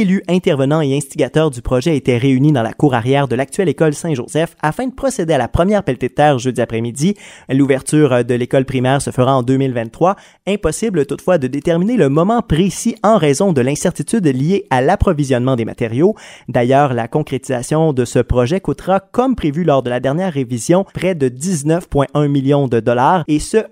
élus, intervenants et instigateurs du projet étaient réunis dans la cour arrière de l'actuelle école Saint-Joseph afin de procéder à la première pelletée de terre jeudi après-midi. L'ouverture de l'école primaire se fera en 2023. Impossible toutefois de déterminer le moment précis en raison de l'incertitude liée à l'approvisionnement des matériaux. D'ailleurs, la concrétisation de ce projet coûtera, comme prévu lors de la dernière révision, près de 19,1 millions de dollars, et ce,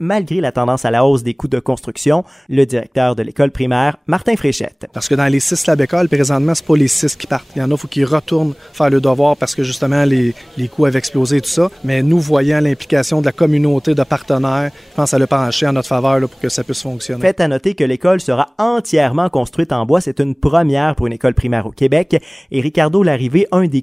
malgré la tendance à la hausse des coûts de construction. Le directeur de l'école primaire, Martin Fréchette. Parce que dans les six lab écoles, présentement, c'est pas les six qui partent. Il y en a, faut qu'ils retournent faire le devoir parce que justement, les, les coûts avaient explosé et tout ça. Mais nous, voyant l'implication de la communauté de partenaires, je pense à le pencher en notre faveur là, pour que ça puisse fonctionner. Faites à noter que l'école sera entièrement construite en bois. C'est une première pour une école primaire au Québec. Et Ricardo Larrivé, un des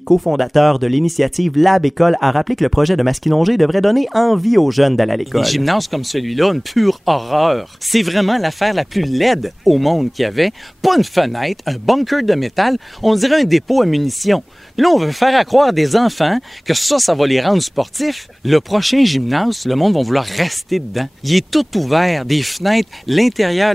cofondateurs de l'initiative Lab École, a rappelé que le projet de Masquinongé devrait donner envie aux jeunes d'aller à l'école. Des gymnases comme celui-là, une pure horreur. C'est vraiment l'affaire la plus laide au monde qu'il y avait. Pas une fenêtre, un bunker de métal, on dirait un dépôt à munitions. Là, on veut faire à croire des enfants que ça, ça va les rendre sportifs. Le prochain gymnase, le monde va vouloir rester dedans. Il est tout ouvert, des fenêtres, l'intérieur,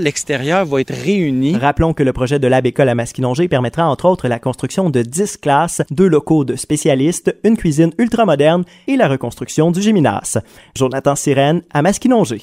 l'extérieur vont être réunis. Rappelons que le projet de Lab École à Masquinongé permettra entre autres la construction de 10 classes, deux locaux de spécialistes, une cuisine ultramoderne et la reconstruction du gymnase. Jonathan Sirène à Masquinongé.